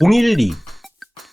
012.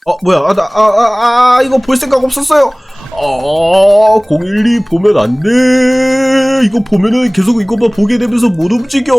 어, 뭐야. 아, 나, 아, 아, 아, 이거 볼 생각 없었어요. 아, 012 보면 안 돼. 이거 보면은 계속 이것만 보게 되면서 못 움직여.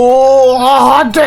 아, 안 돼.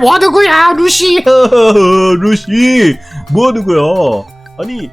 뭐 하는 거야, 루시. 루시. 뭐 하는 거야. 아니.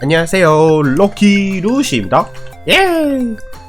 안녕하세요. 럭키 루시입니다. 예.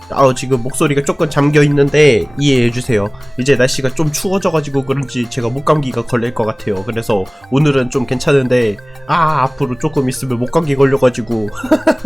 아, 지금 목소리가 조금 잠겨 있는데 이해해 주세요. 이제 날씨가 좀 추워져가지고 그런지 제가 목감기가 걸릴 것 같아요. 그래서 오늘은 좀 괜찮은데 아 앞으로 조금 있으면 목감기 걸려가지고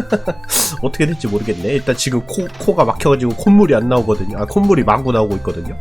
어떻게 될지 모르겠네. 일단 지금 코 코가 막혀가지고 콧물이 안 나오거든요. 아 콧물이 마구 나오고 있거든요.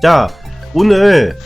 자 오늘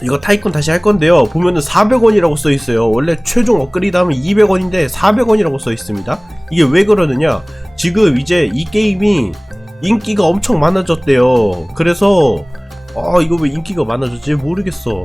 이거 타이쿤 다시 할 건데요. 보면은 400원이라고 써 있어요. 원래 최종 업그레이드 하면 200원인데 400원이라고 써 있습니다. 이게 왜 그러느냐? 지금 이제 이 게임이 인기가 엄청 많아졌대요. 그래서 아 이거 왜 인기가 많아졌지 모르겠어.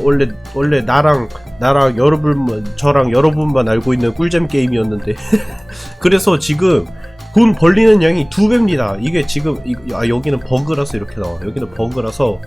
원래 원래 나랑 나랑 여러분만 저랑 여러분만 알고 있는 꿀잼 게임이었는데 그래서 지금 돈 벌리는 양이 두 배입니다. 이게 지금 이- 아 여기는 버그라서 이렇게 나와. 여기는 버그라서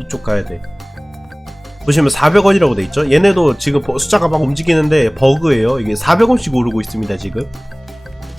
이쪽 가야 돼. 보시면 400원이라고 돼 있죠? 얘네도 지금 버- 숫자가 막 움직이는데 버그예요. 이게 400원씩 오르고 있습니다, 지금.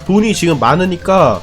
돈이 지금 많으니까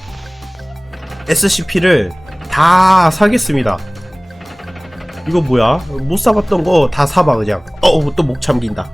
SCP를 다 사겠습니다. 이거 뭐야? 못 사봤던 거 다 사봐 그냥. 어, 또목 잠긴다.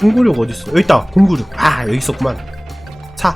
공구력 어딨어? 여기 있다. 공구력. 아, 여기 있었구만. 사.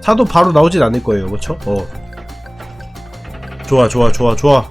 사도 바로 나오진 않을 거예요, 그렇죠? 어. 좋아, 좋아, 좋아, 좋아.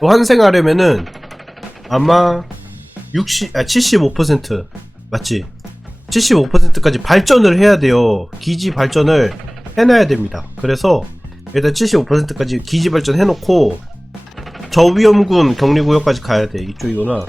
환생하려면은 아마 60, 아, 75% 맞지? 75%까지 발전을 해야 돼요. 기지 발전을 해놔야 됩니다. 그래서 일단 75%까지 기지 발전 해놓고 저위험군 격리구역까지 가야 돼. 이쪽이구나.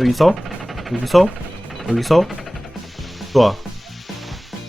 여기서 여기서 여기서 좋아.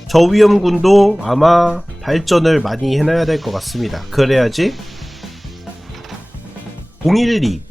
저위험군도 아마 발전을 많이 해놔야 될 것 같습니다. 그래야지 012.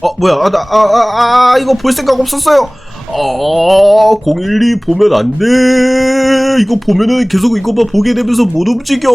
어, 뭐야. 아, 나, 아, 아, 아, 이거 볼 생각 없었어요. 아, 012 보면 안 돼. 이거 보면은 계속 이것만 보게 되면서 못 움직여.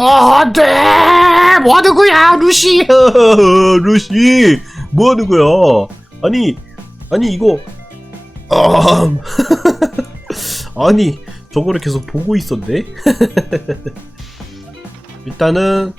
아, 안 돼. 뭐 하는 거야, 루시. 루시. 뭐 하는 거야. 아니, 아니, 이거. 아, 아니, 저거를 계속 보고 있었네. 일단은,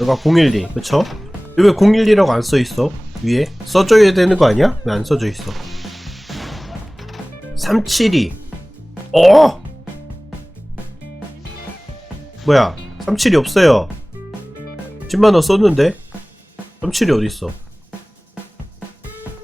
여가 012, 그쵸? 왜 012라고 안 써있어? 위에? 써줘야 되는 거 아니야? 왜 안 써져 있어? 372 어? 뭐야 372 없어요 10만원 썼는데 372 어딨어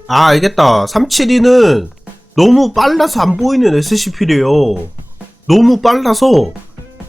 아 알겠다 372는 너무 빨라서 안 보이는 SCP래요 너무 빨라서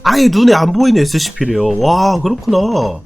아예 눈에 안 보이는 SCP래요 와 그렇구나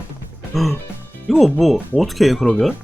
이거 뭐 어떻게 해 그러면?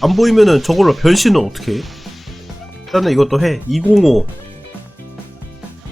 안 보이면은 저걸로 변신은 어떻게 해? 일단은 이것도 해. 205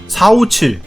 457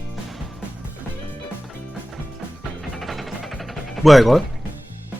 뭐야 이건?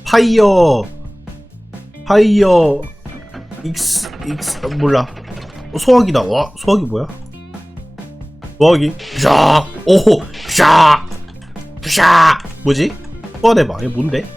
파이어 파이어 X X 아, 몰라 어, 소화기다 와 소화기 뭐야? 소화기 샤 오호 샤 샤 뭐지? 소환해봐 이게 뭔데?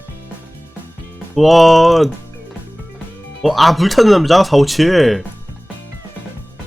와, 어, 아, 불타는 남자, 457.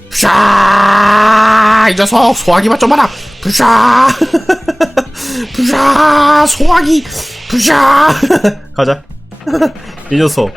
푸샤! 이 녀석, 소화기만 좀 하라! 푸샤! 푸샤! 소화기! 푸샤! 가자. 이 녀석.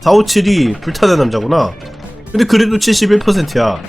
457이 불타는 남자구나. 근데 그래도 71%야.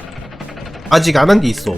아직 안 한 게 있어.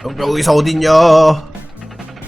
병병 의사 어딨냐?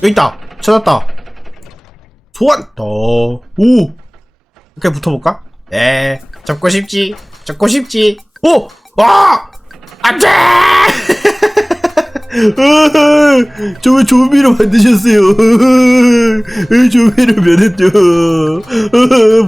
여기 있다! 찾았다! 소환! 더. 오! 이렇게 붙어볼까? 에 잡고 싶지 잡고 싶지 오! 와! 안돼! 저 왜 좀비로 만드셨어요? 왜 좀비로 변했죠?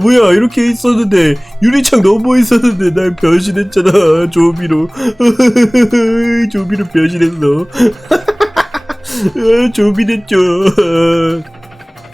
뭐야 이렇게 있었는데 유리창 넘어 있었는데 난 변신했잖아 좀비로 좀비로 변신했어 좀비 됐죠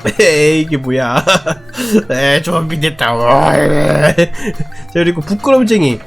에이 이게 뭐야 에 좀비 됐다 자 그리고 부끄럼쟁이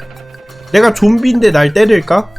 내가 좀비인데 날 때릴까?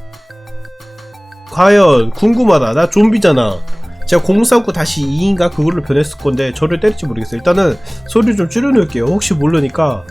과연 궁금하다 나 좀비잖아 제가 049 다시 2인가 그걸로 변했을 건데 저를 때릴지 모르겠어요 일단은 소리 좀 줄여놓을게요 혹시 모르니까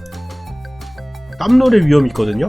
땀놀의 위험이 있거든요.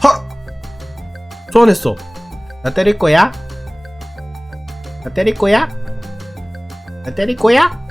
하! 소환했어. 나 때릴 거야? 나 때릴 거야? 나 때릴 거야?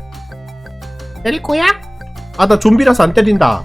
때릴 거야? 아, 나 좀비라서 안 때린다.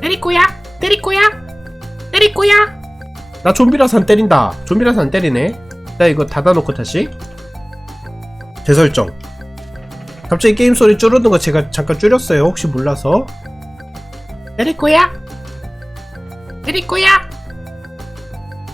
때릴 거야? 때릴 거야? 때릴 거야? 나 좀비라서 안 때린다. 좀비라서 안 때리네. 나 이거 닫아놓고 다시. 재설정. 갑자기 게임 소리 줄어든 거 제가 잠깐 줄였어요. 혹시 몰라서. 때릴 거야? 때릴 거야?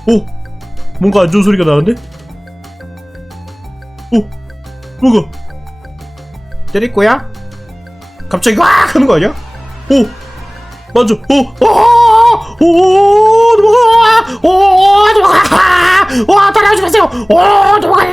오! 뭔가 안 좋은 소리가 나는데? 오! 뭐가? 때릴 거야? 갑자기 와! 하는 거 아니야? 오! 맞아! 오! 와! 오! 도망가! 오! 도망가! 와! 따라오지 마세요! 오! 도망가!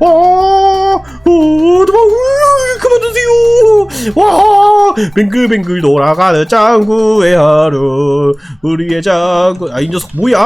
오! 오! 도망가! 으, 그만두세요! 와! 뱅글뱅글 돌아가는 짱구의 하루 우리의 짱구 아 이 녀석 뭐야?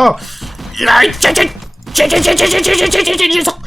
야! 짜짜! 짜짜짜짜짜짜짜짜짜 녀석!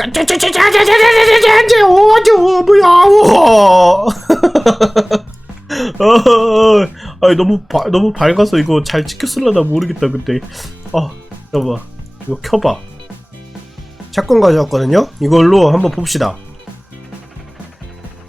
아! 짜짜짜짜짜짜짜짜짜짜 어, 뭐야? 우와! 아, 너무 바, 너무 밝아서 이거 잘 찍혔을라나 모르겠다 근데 아 잠깐만 이거 켜봐 샷건 가져왔거든요 이걸로 한번 봅시다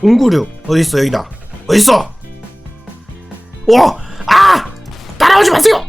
웅구류 어딨어 여기다 어딨어 와! 아! 따라오지 마세요!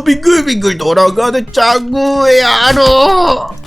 빙글빙글 돌아가는 짱구의 아루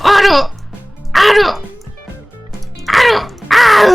아루 아루 아루 아!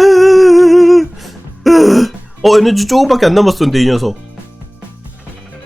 어 에너지 조금밖에 안 남았었는데 이 녀석.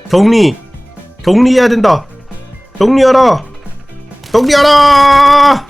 격리 격리해야 된다. 격리하라. 격리하라!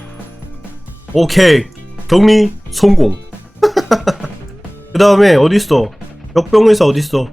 오케이. 격리 성공. 그 다음에 어딨어? 역병의사 어딨어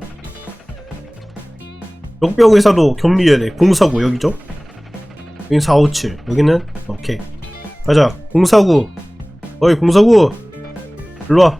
역병 의사도 격리해야 돼 049 여기죠? 여긴 457 여기는? 오케이. 가자. 049 어이 049 일로 와.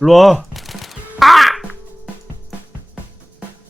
일로 와. 아!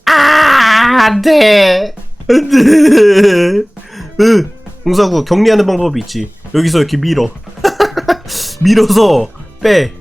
아! 안 돼. 안 돼. 으 049 격리하는 방법이 있지. 여기서 이렇게 밀어. 밀어서 빼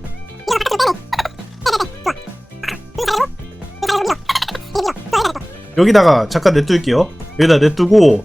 여기다가 잠깐 냅둘게요. 여기다 냅두고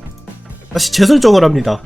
다시 재설정을 합니다.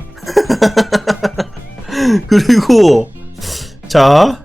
그리고 자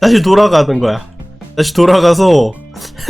다시 돌아가는 거야. 다시 돌아가서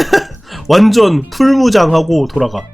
완전 풀무장하고 돌아가.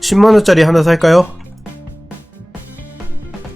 10만원짜리 하나 살까요?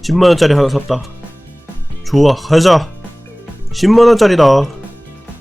10만원짜리 하나 샀다. 좋아 가자. 10만원짜리다.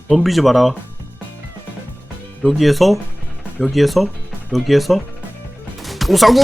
덤비지 마라. 여기에서 여기에서? 여기에서? 오사구!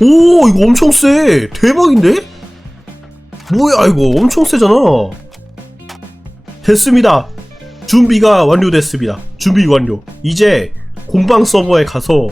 오 이거 엄청 세. 대박인데? 뭐야 이거? 엄청 세잖아. 됐습니다. 준비가 완료됐습니다. 준비 완료. 이제 공방 서버에 가서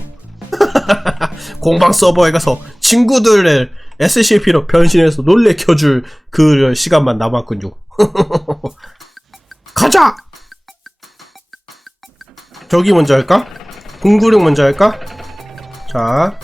공방 서버에 가서 친구들을 SCP로 변신해서 놀래켜줄 그 시간만 남았군요. 가자 저기 먼저 할까? 공구룡 먼저 할까? 자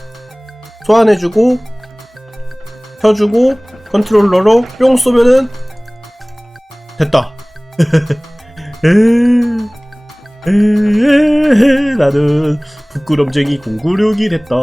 소환해주고 켜주고 컨트롤러로 뿅 쏘면은 됐다 나는 부끄럼쟁이 공구룡이 됐다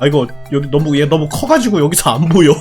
아 이거 여기 너무 얘 너무 커가지고 여기서 안 보여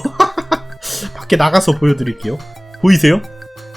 밖에 나가서 보여드릴게요 보이세요?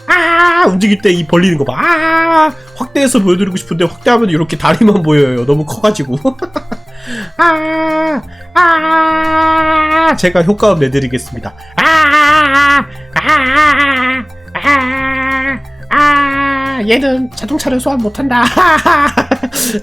아 움직일 때 이 벌리는 거 봐 아 확대해서 보여드리고 싶은데 확대하면 이렇게 다리만 보여요 너무 커가지고 아, 아, 제가 효과음 내드리겠습니다. 아, 아, 아, 아, 얘는 자동차를 소환 못한다.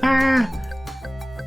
아,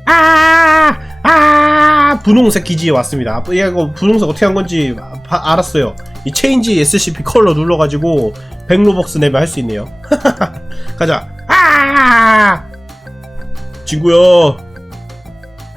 아, 아, 분홍색 기지에 왔습니다. 얘가 분홍색 어떻게 한 건지 바- 알았어요. 이 체인지 SCP 컬러 눌러가지고 100로벅스 내면 할 수 있네요. 가자. 아, 친구야.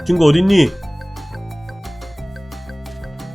친구 어딨니?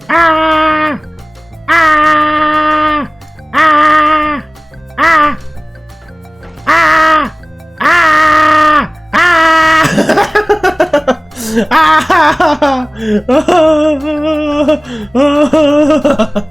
아! 아! 아! 아! 아!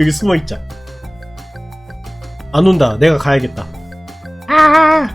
여기 숨어 있자. 안 온다. 내가 가야겠다. 아,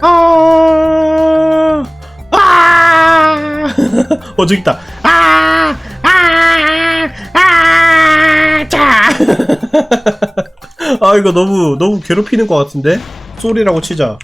아, 아, 어, 저기 있다. 아, 아, 아, 자. 아, 이거 너무, 너무 괴롭히는 것 같은데? 소리라고 치자.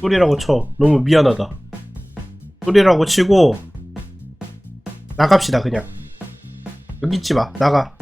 소리라고 쳐. 너무 미안하다. 소리라고 치고, 나갑시다, 그냥. 여기 있지 마. 나가.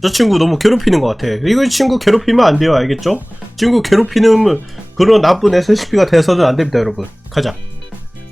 저 친구 너무 괴롭히는 것 같아. 이거 친구 괴롭히면 안 돼요. 알겠죠? 친구 괴롭히는 그런 나쁜 SCP가 돼서는 안 됩니다, 여러분. 가자.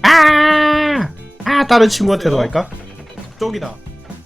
아! 아, 다른 친구한테도 갈까? 쪽이다.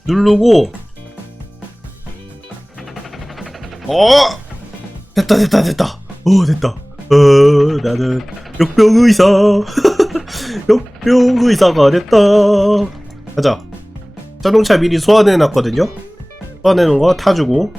누르고, 어! 됐다, 됐다, 됐다. 오, 됐다. 어, 나는 역병의사. 역병의사가 됐다. 가자. 자동차 미리 소환해놨거든요? 소환해놓은 거 타주고,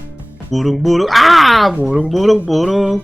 무릉무릉, 아! 무릉무릉 무릉.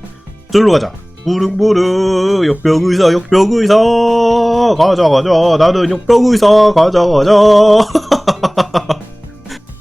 절로 가자. 무릉무릉, 역병의사, 역병의사. 가자, 가자. 나는 역병의사. 가자, 가자.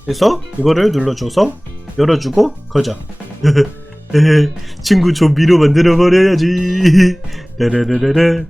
그래서 이거를 눌러줘서 열어주고, 가자. 친구 좀비로 만들어버려야지. 라라라라라.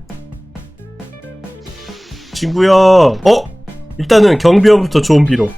친구야, 어? 일단은 경비원부터 좀비로.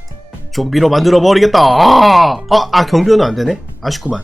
좀비로 만들어버리겠다. 아, 아, 아 경비원은 안 되네. 아쉽구만.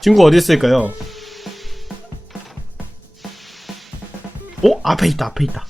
친구 어디 있을까요? 어? 앞에 있다, 앞에 있다.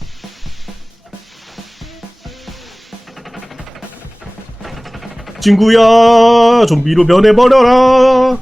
친구야, 좀비로 변해버려라.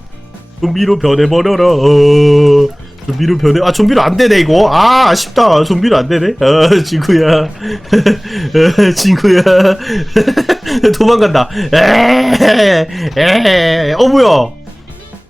좀비로 변해버려라. 어, 좀비로 변해. 아, 좀비로 안 되네, 이거. 아, 아쉽다. 좀비로 안 되네. 아, 친구야. 아, 친구야. 도망간다. 에, 에, 어, 뭐야.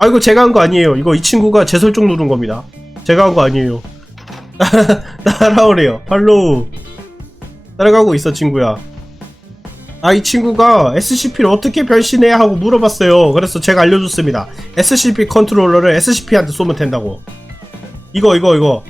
아, 이거 제가 한 거 아니에요. 이거 이 친구가 제 설정 누른 겁니다. 제가 한 거 아니에요. 따라오래요. 팔로우. 따라가고 있어, 친구야. 아, 이 친구가 SCP를 어떻게 변신해야 하고 물어봤어요. 그래서 제가 알려줬습니다. SCP 컨트롤러를 SCP한테 쏘면 된다고. 이거, 이거, 이거.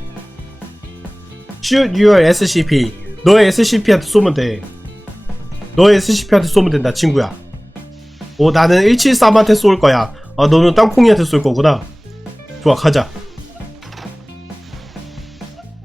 Shoot your SCP. 너의 SCP한테 쏘면 돼. 너의 SCP한테 쏘면 된다, 친구야. 오, 나는 173한테 쏠 거야. 아, 너는 땅콩이한테 쏠 거구나. 좋아, 가자.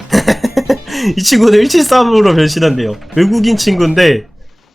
이 친구는 173으로 변신한대요. 외국인 친구인데,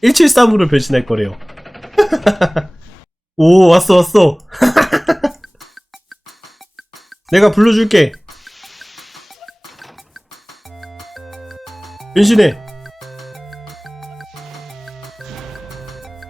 173으로 변신할 거래요. 오, 왔어, 왔어. 내가 불러줄게. 변신해.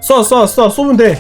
쏴, 쏴, 쏴, 쏘면 돼.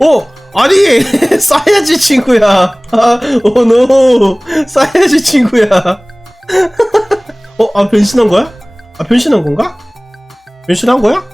어! 아니! 쏴야지, 친구야. 아, 오, 노. 쏴야지, 친구야. 어, 아, 변신한 거야? 아, 변신한 건가? 변신한 거야?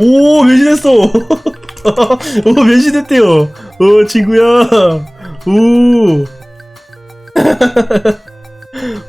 오 변신했어 오 변신했대요 오 친구야 오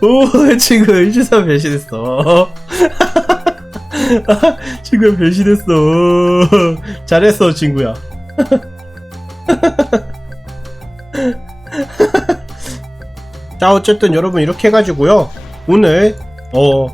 오 친구 123 변신했어? 친구야 변신했어. 잘했어 친구야. 자 어쨌든 여러분 이렇게 해가지고요. 오늘 어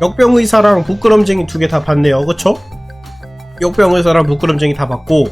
역병의사랑 부끄럼쟁이 두 개 다 봤네요. 그쵸? 역병의사랑 부끄럼쟁이 다 봤고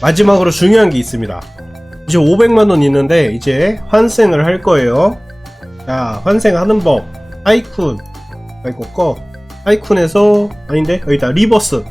마지막으로 중요한 게 있습니다 이제 500만원 있는데 이제 환생을 할 거예요. 자 환생하는 법. 하이쿤. 아 이거 꺼. 하이쿤에서 아닌데? 여기다. 리버스.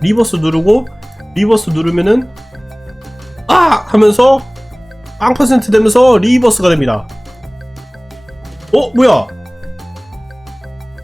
리버스 누르고 리버스 누르면은 아! 하면서 빵 퍼센트 되면서 리버스가 됩니다. 어? 뭐야?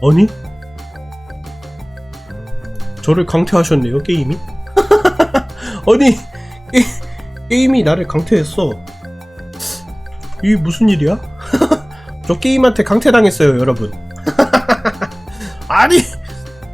아니? 저를 강퇴하셨네요 게임이? 아니 게, 게임이 나를 강퇴했어 이게 무슨 일이야? 저 게임한테 강퇴당했어요 여러분 아니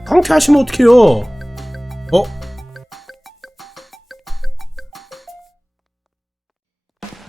강퇴하시면 어떡해요 어?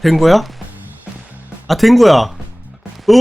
된 거야? 아 된 거야 오,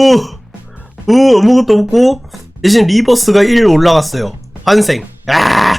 오 아무것도 없고 대신 리버스가 1 올라갔어요 환생 아!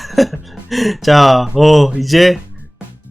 자, 어, 이제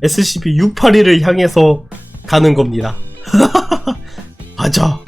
SCP-681을 향해서 가는 겁니다. 가자.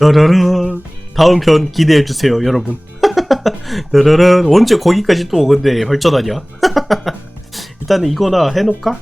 라라라. 다음 편 기대해 주세요, 여러분. 라라라. 언제 거기까지 또 근데 발전하냐? 일단은 이거나 해놓을까?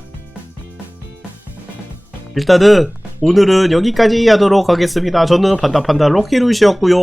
일단은 오늘은 여기까지 하도록 하겠습니다. 저는 판다판다 럭키루시였고요.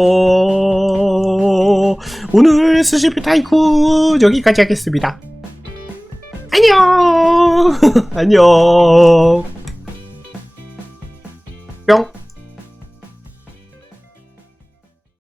오늘 스시피 타이쿤 여기까지 하겠습니다. 안녕. 안녕. 뿅.